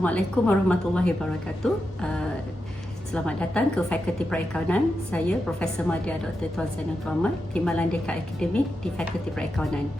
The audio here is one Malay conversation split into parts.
Assalamualaikum warahmatullahi wabarakatuh. Uh, selamat datang ke Fakulti Perakaunan. Saya Profesor Madya Dr. Tuan Zainul Muhammad, Timbalan Dekat Akademik di Fakulti Perakaunan.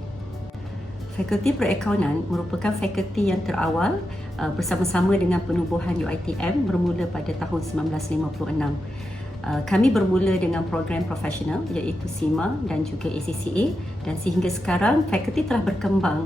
Fakulti Perakaunan merupakan fakulti yang terawal uh, bersama-sama dengan penubuhan UiTM bermula pada tahun 1956. Uh, kami bermula dengan program profesional iaitu SIMA dan juga ACCA dan sehingga sekarang fakulti telah berkembang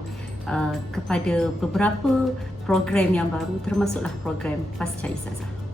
kepada beberapa program yang baru termasuklah program pasca ijazah.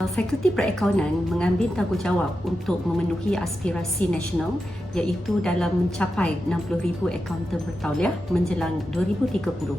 Uh, fakulti Perakaunan mengambil tanggungjawab untuk memenuhi aspirasi nasional iaitu dalam mencapai 60,000 akaunten bertauliah menjelang 2030.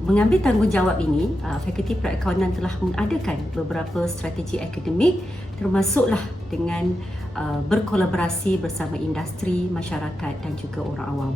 Mengambil tanggungjawab ini, uh, Fakulti Perakaunan telah mengadakan beberapa strategi akademik termasuklah dengan uh, berkolaborasi bersama industri, masyarakat dan juga orang awam.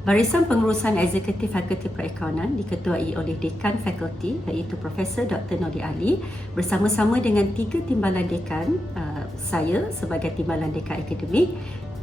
Barisan Pengurusan Eksekutif Fakulti Perakaunan diketuai oleh Dekan Fakulti iaitu Profesor Dr. Nodi Ali bersama-sama dengan tiga timbalan dekan, uh, saya sebagai timbalan dekan akademik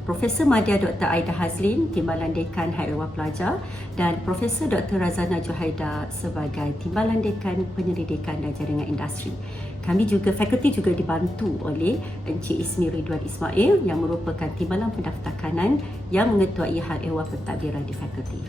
Profesor Madya Dr. Aida Hazlin, Timbalan Dekan Hairawah Pelajar dan Profesor Dr. Razana Juhaida sebagai Timbalan Dekan Penyelidikan dan Jaringan Industri. Kami juga, fakulti juga dibantu oleh Encik Ismi Ridwan Ismail yang merupakan Timbalan Pendaftar Kanan yang mengetuai hal ehwal pentadbiran di fakulti.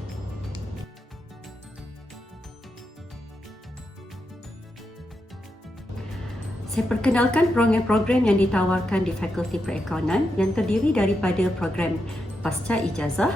Saya perkenalkan program-program yang ditawarkan di Fakulti Perakaunan yang terdiri daripada program pasca ijazah,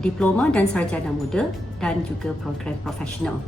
diploma dan sarjana muda dan juga program profesional.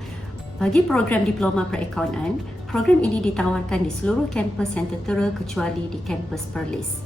Bagi program diploma perakaunan, program ini ditawarkan di seluruh kampus yang tertera kecuali di kampus Perlis.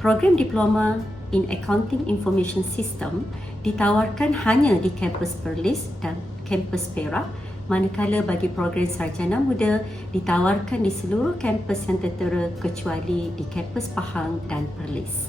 Program diploma in Accounting Information System ditawarkan hanya di kampus Perlis dan kampus Perak manakala bagi program sarjana muda ditawarkan di seluruh kampus yang tertera kecuali di kampus Pahang dan Perlis.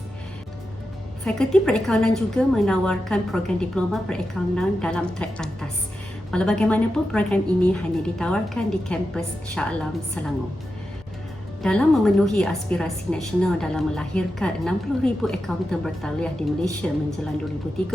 Fakulti Perakaunan juga menawarkan program diploma perakaunan dalam track atas. Walau bagaimanapun program ini hanya ditawarkan di kampus Shah Alam Selangor. Dalam memenuhi aspirasi nasional dalam melahirkan 60,000 akaunten bertaliah di Malaysia menjelang 2030,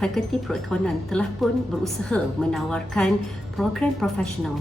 Fakulti Perakaunan telah pun berusaha menawarkan program profesional.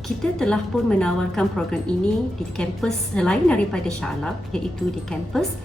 Kita telah pun menawarkan program ini di kampus selain daripada Shah Alam iaitu di kampus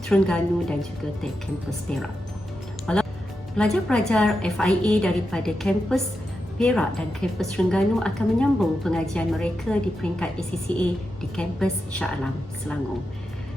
Terengganu dan juga di kampus Perak. Pelajar-pelajar FIA daripada kampus Perak dan kampus Terengganu akan menyambung pengajian mereka di peringkat ACCA di kampus Shah Alam, Selangor.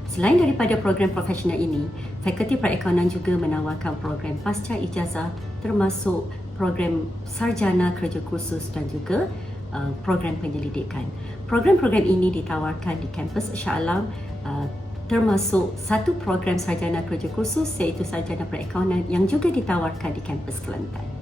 Selain daripada program profesional ini, Fakulti Perakaunan juga menawarkan program pasca ijazah termasuk program sarjana kerja kursus dan juga uh, program penyelidikan. Program-program ini ditawarkan di kampus Shah Alam uh, termasuk satu program sarjana kerja kursus iaitu sarjana perakaunan yang juga ditawarkan di kampus Kelantan.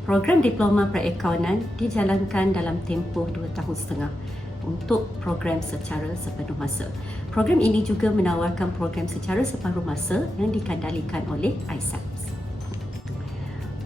Program Diploma Perakaunan dijalankan dalam tempoh dua tahun setengah untuk program secara sepenuh masa. Program ini juga menawarkan program secara separuh masa yang dikendalikan oleh ISAPS.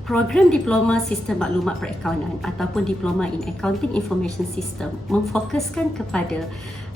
Program Diploma Sistem Maklumat Perakaunan ataupun Diploma in Accounting Information System memfokuskan kepada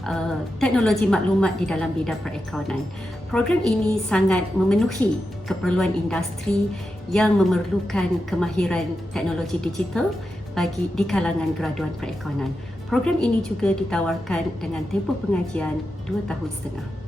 uh, teknologi maklumat di dalam bidang perakaunan. Program ini sangat memenuhi keperluan industri yang memerlukan kemahiran teknologi digital bagi di kalangan graduan perakaunan. Program ini juga ditawarkan dengan tempoh pengajian 2 tahun setengah.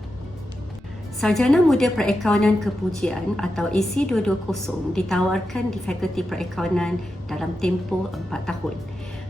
Sarjana Muda Perakaunan Kepujian atau AC220 ditawarkan di Fakulti Perakaunan dalam tempoh 4 tahun.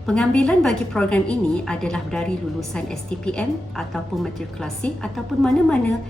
Pengambilan bagi program ini adalah dari lulusan STPM ataupun matrikulasi ataupun mana-mana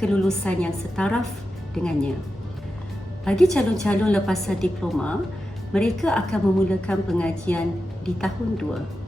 kelulusan yang setaraf dengannya. Bagi calon-calon lepasan diploma, mereka akan memulakan pengajian di tahun 2.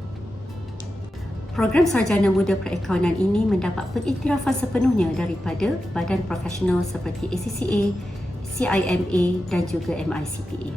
Program Sarjana Muda Perakaunan ini mendapat pengiktirafan sepenuhnya daripada badan profesional seperti ACCA, CIMA dan juga MICPA.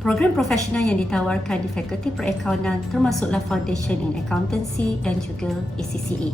Program profesional yang ditawarkan di Fakulti Perakaunan termasuklah Foundation in Accountancy dan juga ACCA.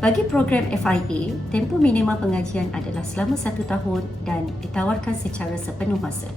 Bagi program FIA, tempoh minimal pengajian adalah selama satu tahun dan ditawarkan secara sepenuh masa.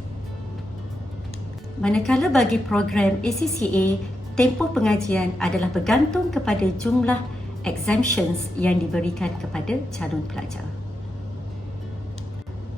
Manakala bagi program ACCA, tempoh pengajian adalah bergantung kepada jumlah exemptions yang diberikan kepada calon pelajar.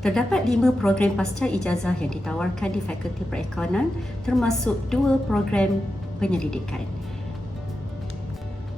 Terdapat lima program pasca ijazah yang ditawarkan di Fakulti Perekonomian termasuk dua program penyelidikan.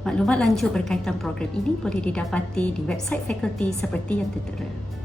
Maklumat lanjut berkaitan program ini boleh didapati di website fakulti seperti yang tertera.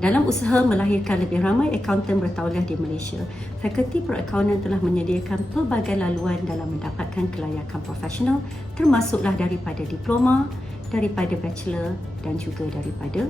Dalam usaha melahirkan lebih ramai akauntan bertauliah di Malaysia, Fakulti Perakaunan telah menyediakan pelbagai laluan dalam mendapatkan kelayakan profesional termasuklah daripada diploma, daripada bachelor dan juga daripada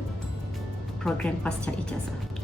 program pasca ijazah.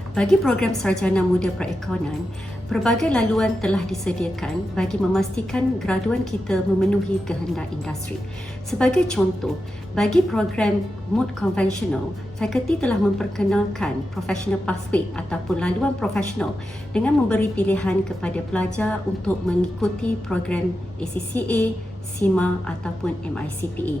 Bagi program sarjana muda perekonomian, pelbagai laluan telah disediakan bagi memastikan graduan kita memenuhi kehendak industri. Sebagai contoh, bagi program mood konvensional, fakulti telah memperkenalkan professional pathway ataupun laluan profesional dengan memberi pilihan kepada pelajar untuk mengikuti program ACCA, SIMA ataupun MICPA.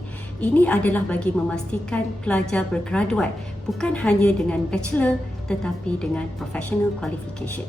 Ini adalah bagi memastikan pelajar bergraduat bukan hanya dengan bachelor tetapi dengan professional qualification.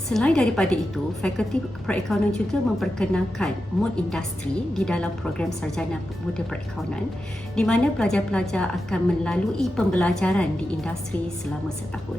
Selain daripada itu, Fakulti Perekonomian juga memperkenalkan mood industri di dalam program Sarjana Muda Perekonomian di mana pelajar-pelajar akan melalui pembelajaran di industri selama setahun.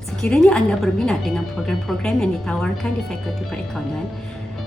Sekiranya anda berminat dengan program-program yang ditawarkan di Fakulti Perekonomian,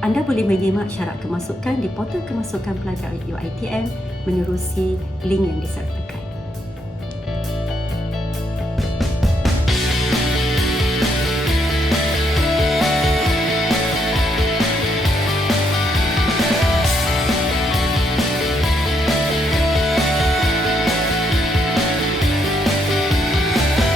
anda boleh menyimak syarat kemasukan di portal kemasukan pelajar UiTM menerusi link yang disertakan.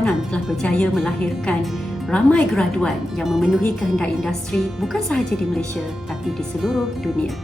Perekonomian telah berjaya melahirkan ramai graduan yang memenuhi kehendak industri bukan sahaja di Malaysia tapi di seluruh dunia.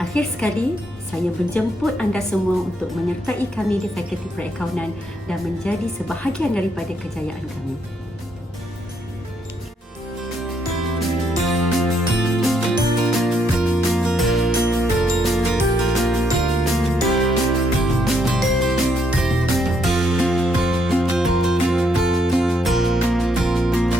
Akhir sekali, saya menjemput anda semua untuk menyertai kami di Fakulti Perakaunan dan menjadi sebahagian daripada kejayaan kami.